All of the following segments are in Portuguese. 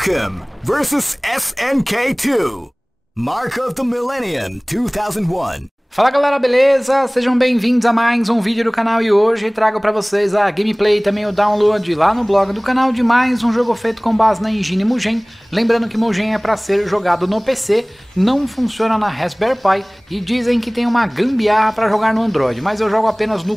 Capcom versus SNK 2. Mark of the Millennium 2001. Fala galera, beleza? Sejam bem-vindos a mais um vídeo do canal e hoje trago para vocês a gameplay e também o download lá no blog do canal de mais um jogo feito com base na engine Mugen. Lembrando que Mugen é para ser jogado no PC, não funciona na Raspberry Pi e dizem que tem uma gambiarra para jogar no Android, mas eu jogo apenas no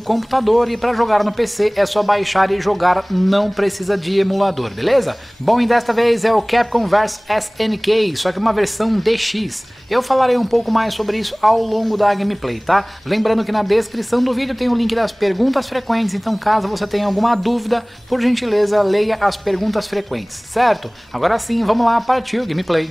computador e para jogar no PC é só baixar e jogar, não precisa de emulador, beleza? Bom, e desta vez é o Capcom vs SNK, só que uma versão DX. Eu falarei um pouco mais sobre isso ao longo da gameplay, tá? Lembrando que na descrição do vídeo tem o link das perguntas frequentes, então caso você tenha alguma dúvida, por gentileza, leia as perguntas frequentes, certo? Agora sim, vamos lá, partiu gameplay.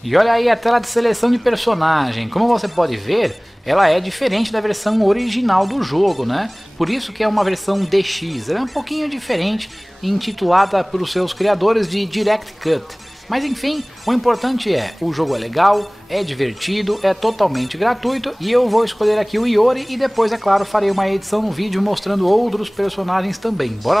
E olha aí a tela de seleção de personagem, como você pode ver, ela é diferente da versão original do jogo, né? Por isso que é uma versão DX, ela é um pouquinho diferente, intitulada por seus criadores de Direct Cut. Mas enfim, o importante é, o jogo é legal, é divertido, é totalmente gratuito e eu vou escolher aqui o Iori e depois, é claro, farei uma edição no vídeo mostrando outros personagens também. Bora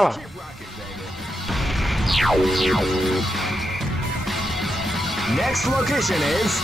lá! Next location is...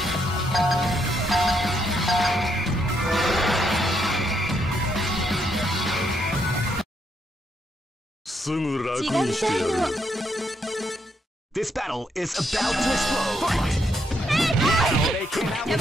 This battle is about to explode. Fight! Now they came out with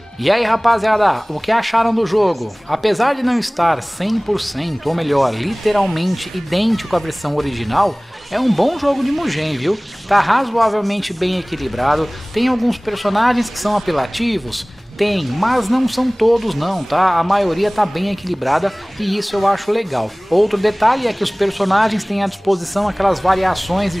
E aí rapaziada, o que acharam do jogo? Apesar de não estar 100%, ou melhor, literalmente idêntico à versão original, é um bom jogo de Mugen, viu? Tá razoavelmente bem equilibrado, tem alguns personagens que são apelativos, tem, mas não são todos não, tá? A maioria tá bem equilibrada e isso eu acho legal. Outro detalhe é que os personagens têm à disposição aquelas variações de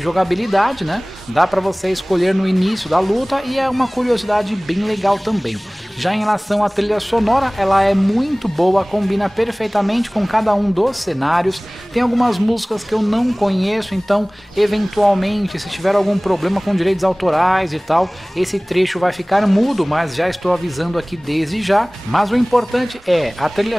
jogabilidade, né? Dá para você escolher no início da luta e é uma curiosidade bem legal também. Já em relação à trilha sonora, ela é muito boa, combina perfeitamente com cada um dos cenários. Tem algumas músicas que eu não conheço, então eventualmente, se tiver algum problema com direitos autorais e tal, esse trecho vai ficar mudo, mas já estou avisando aqui desde já. Mas o importante é, a trilha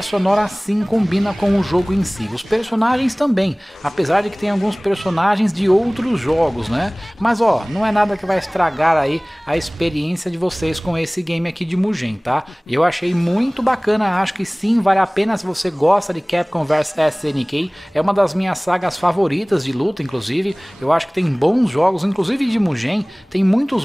sonora sim combina com o jogo em si. Os personagens também, apesar de que tem alguns personagens de outros jogos, né? Mas ó, não é nada que vai estragar aí a experiência de vocês com esse game aqui de Mugen tá? Eu achei muito bacana, acho que sim, vale a pena se você gosta de Capcom vs SNK. É uma das minhas sagas favoritas de luta, inclusive. Eu acho que tem bons jogos, inclusive de Mugen, tem muitos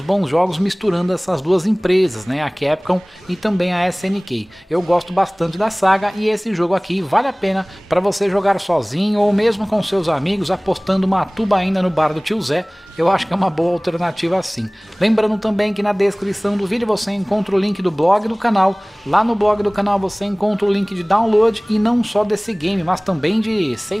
bons jogos misturando essas duas empresas, né? A Capcom e também a SNK. Eu gosto bastante da saga e esse jogo aqui vale a pena para você jogar sozinho ou mesmo com seus amigos apostando uma tubaína no bar do tio Zé. Eu acho que é uma boa alternativa assim. Lembrando também que na descrição do vídeo você encontra o link do blog do canal. Lá no blog do canal você encontra o link de download e não só desse game, mas também de, sei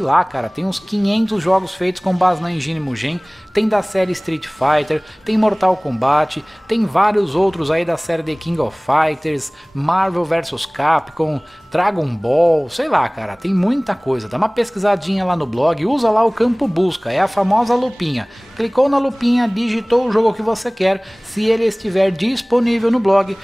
lá, cara, tem uns 500 jogos feitos com base na engine Mugen, tem da série Street Fighter, tem Mortal Kombat, tem vários outros aí da série The King of Fighters, Marvel vs Capcom, Dragon Ball, sei lá, cara, tem muita coisa. Dá uma pesquisadinha lá no blog, usa lá o campo busca, é a famosa lupinha. Clicou na lupinha, digitou o jogo que você quer, se ele estiver disponível no blog,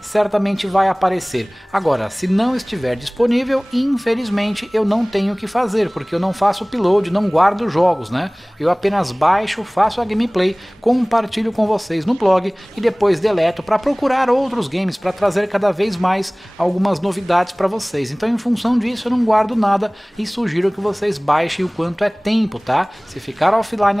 certamente vai aparecer. Agora, se não estiver disponível, infelizmente eu não tenho o que fazer, porque eu não faço upload, não guardo jogos, né? Eu apenas baixo, faço a gameplay, compartilho com vocês no blog e depois deleto para procurar outros games, para trazer cada vez mais algumas novidades para vocês. Então, em função disso, eu não guardo nada e sugiro que vocês baixem o quanto é tempo, tá? Se ficar offline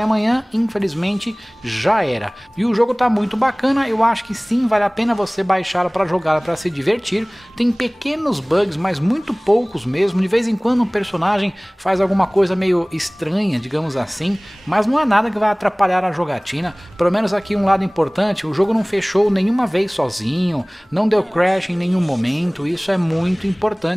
amanhã, infelizmente já era. E o jogo tá muito bacana, eu acho que sim, vale a pena você baixá-lo para jogar, para se divertir. Tem pequenos bugs, mas muito poucos mesmo. De vez em quando um personagem faz alguma coisa meio estranha, digamos assim, mas não é nada que vai atrapalhar a jogatina. Pelo menos aqui um lado importante, o jogo não fechou nenhuma vez sozinho, não deu crash em nenhum momento, isso é muito importante.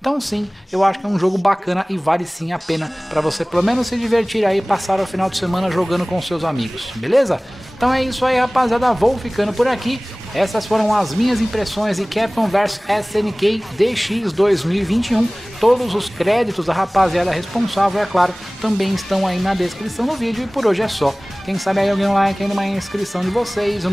Então sim, eu acho que é um jogo bacana e vale sim a pena para você pelo menos se divertir aí, passar o final de semana jogando com seus amigos, beleza? Então é isso aí, rapaziada. Vou ficando por aqui. Essas foram as minhas impressões de Capcom vs SNK DX 2021. Todos os créditos da rapaziada responsável, é claro, também estão aí na descrição do vídeo. E por hoje é só. Quem sabe aí alguém like aí numa inscrição de vocês. Um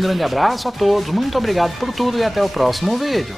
grande abraço a todos, muito obrigado por tudo e até o próximo vídeo.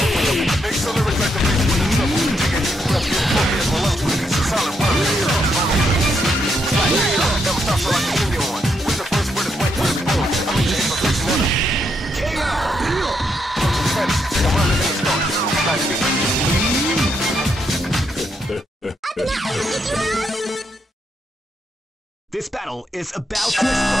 Is about to.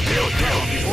kill, kill, kill.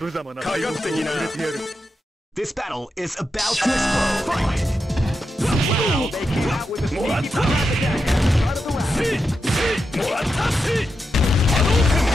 無様な科学的な This battle is about to explode. Fight! Wow, they came out with a sneaky attack at the start of the round. See! See! Moratashi! Hadouken!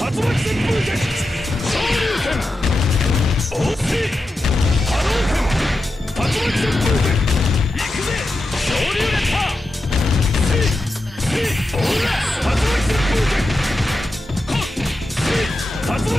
Hatsumaki Senpuu Geshi! Shoryuken! Oshi! Hadouken! Hatsumaki Senpuu Geshi! Ikuze! Shoryu Reta! See! See! Ora! Hatsumaki 俺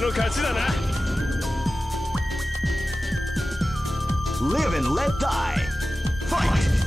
の勝ちだな Live and let die Fight!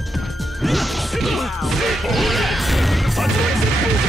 発動旋風剣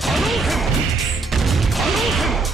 波動拳 Hmm.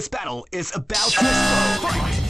This battle is about to. Fight!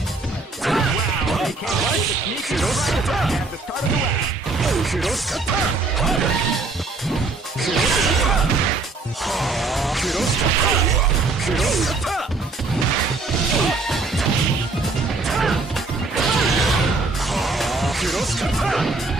Start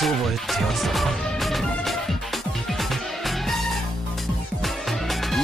覚えってやつだ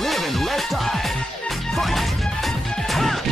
Live and let die. Fight.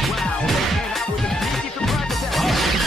Wow, they came out with a sneaky surprise attack.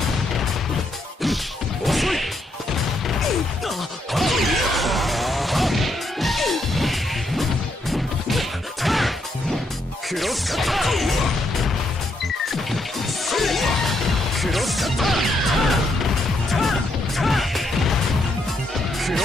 ク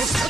Yes.